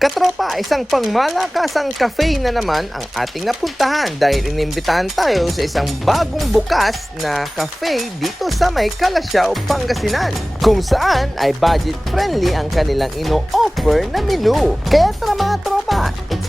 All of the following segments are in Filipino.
Katropa, isang pangmalakasang cafe na naman ang ating napuntahan dahil inimbitahan tayo sa isang bagong bukas na cafe dito sa may Calasiao, Pangasinan. Kung saan ay budget friendly ang kanilang ino-offer na menu. Kaya tara mga tropa,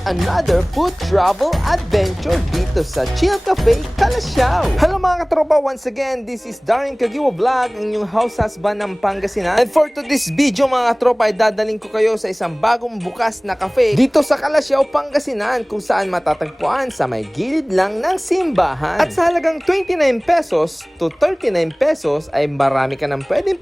another food travel adventure dito sa Chill Cafe, Calasiao. Hello mga katropa, once again, this is Darren Kagiwa Vlog, ang inyong house husband ng Pangasinan. And for today's video mga katropa, ay dadaling ko kayo sa isang bagong bukas na cafe dito sa Calasiao, Pangasinan kung saan matatagpuan sa may gilid lang ng simbahan. At sa halagang 29 pesos to 39 pesos ay marami ka nang pwedeng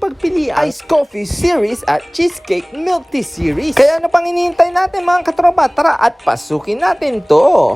pagpilian. Ice Coffee Series at Cheesecake Milk Tea Series. Kaya ano pang hinihintay natin mga katropa? Tara at pasukin natin to.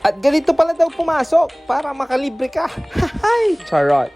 At ganito pala daw pumasok para makalibre ka. Hay! Charot.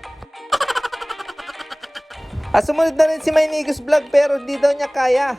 At sumunod na rin si Maynigos Vlog pero di daw niya kaya.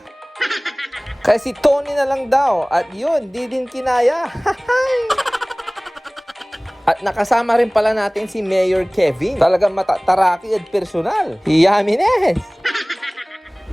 Kaya si Tony na lang daw. At yun, di din kinaya. Hay! At nakasama rin pala natin si Mayor Kevin. Talagang matataraki at personal. Yamines!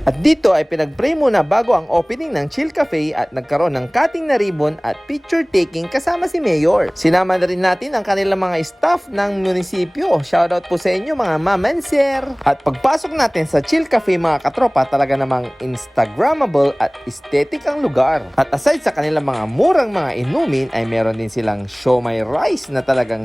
At dito ay pinag-pray muna bago ang opening ng Chill Cafe at nagkaroon ng cutting na ribbon at picture taking kasama si Mayor. Sinama na rin natin ang kanilang mga staff ng munisipyo. Shoutout po sa inyo mga ma'am and sir. At pagpasok natin sa Chill Cafe mga katropa talaga namang Instagrammable at aesthetic ang lugar. At aside sa kanilang mga murang mga inumin ay meron din silang siomay rice na talagang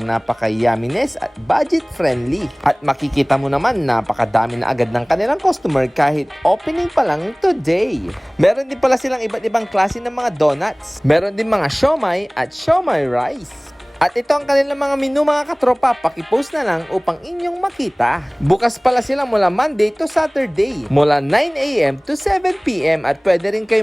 napaka-yumminess at budget friendly. At makikita mo naman napakadami na agad ng kanilang customer kahit opening pa lang today. Meron din pala silang iba't ibang klase ng mga donuts. Meron din mga siomay at siomay rice. At ito ang kanilang mga menu mga katropa, pakipost na lang upang inyong makita. Bukas pala sila mula Monday to Saturday, mula 9am to 7pm at pwede rin kayo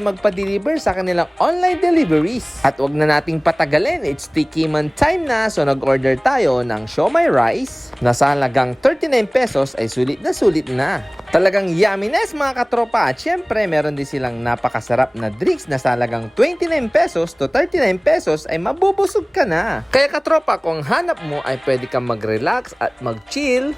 magpa-deliver sa kanilang online deliveries. At wag na nating patagalin, it's tikiman time na so nag-order tayo ng siomay rice na sa halagang 39 pesos ay sulit na sulit na. Talagang yumminess mga katropa at syempre meron din silang napakasarap na drinks na sa halagang 29 pesos to 39 pesos ay mabubusog ka na. Kaya katropa kung hanap mo ay pwede kang mag-relax at mag-chill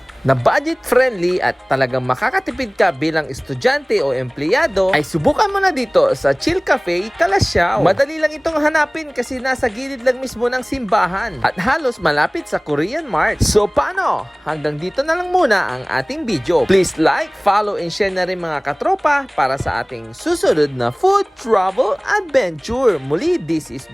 na budget friendly at talagang makakatipid ka bilang estudyante o empleyado ay subukan mo na dito sa Chill Cafe Calasiao. Madali lang itong hanapin kasi nasa gilid lang mismo ng simbahan at halos malapit sa Korean Mart. So paano? Hanggang dito na lang muna ang ating video. Please like, follow, and share na rin mga katropa para sa ating susunod na food travel adventure. Muli, this is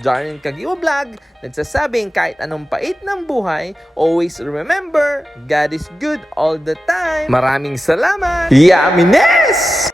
Darren Kagiwa Vlog. Nagsasabing kahit anong pait ng buhay, always remember, God is good all the time. Maraming salamat! Yumminess!